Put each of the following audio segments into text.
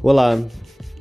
Olá,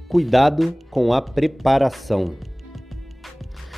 cuidado com a preparação.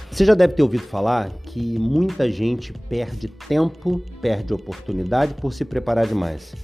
Você já deve ter ouvido falar que muita gente perde tempo, perde oportunidade por se preparar demais.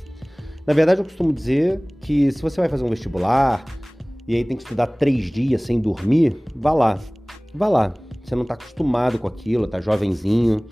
Na verdade, eu costumo dizer que se você vai fazer um vestibular e aí tem que estudar três dias sem dormir, vá lá, vá lá. Você não está acostumado com aquilo, está jovenzinho.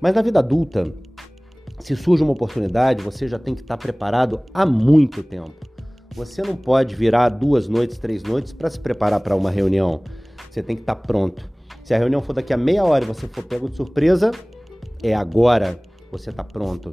Mas na vida adulta, se surge uma oportunidade, você já tem que estar tá preparado há muito tempo. Você não pode virar duas noites, três noites para se preparar para uma reunião. Você tem que estar tá pronto. Se a reunião for daqui a meia hora e você for pego de surpresa, é agora. Você está pronto.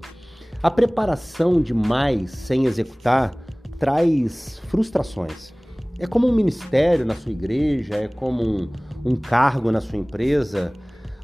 A preparação demais sem executar traz frustrações. É como um ministério na sua igreja, é como um, um cargo na sua empresa.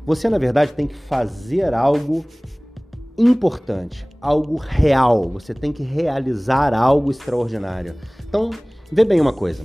Você, na verdade, tem que fazer algo importante, algo real. Você tem que realizar algo extraordinário. Então, vê bem uma coisa.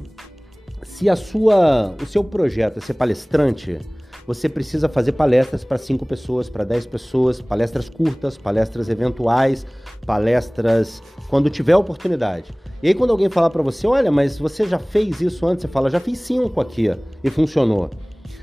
Se a sua, o seu projeto é ser palestrante, você precisa fazer palestras para 5 pessoas, para 10 pessoas, palestras curtas, palestras eventuais, palestras quando tiver oportunidade. E aí quando alguém falar para você, olha, mas você já fez isso antes, você fala, já fiz cinco aqui e funcionou.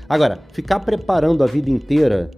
Agora, ficar preparando a vida inteira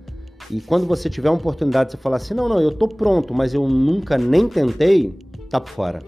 e quando você tiver uma oportunidade, você falar assim: não, não, eu tô pronto, mas eu nunca nem tentei, tá por fora.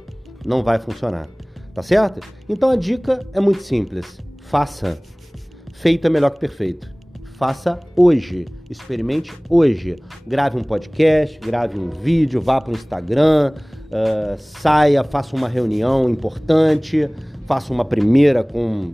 Não vai funcionar. Tá certo? Então a dica é muito simples: faça. Feito é melhor que perfeito. Faça hoje. Experimente hoje. Grave um podcast, grave um vídeo, vá para o Instagram, uh, saia, faça uma reunião importante, faça uma primeira com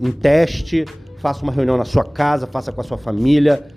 um teste, faça uma reunião na sua casa, faça com a sua família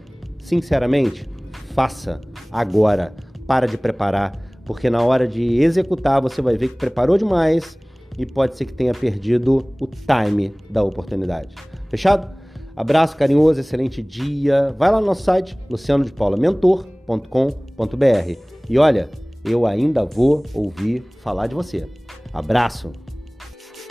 Sinceramente, faça agora. Para de preparar, porque na hora de executar você vai ver que preparou demais e pode ser que tenha perdido o time da oportunidade. Fechado? Abraço carinhoso, excelente dia. Vai lá no nosso site, lucianodepaulamentor.com.br. E olha, eu ainda vou ouvir falar de você. Abraço!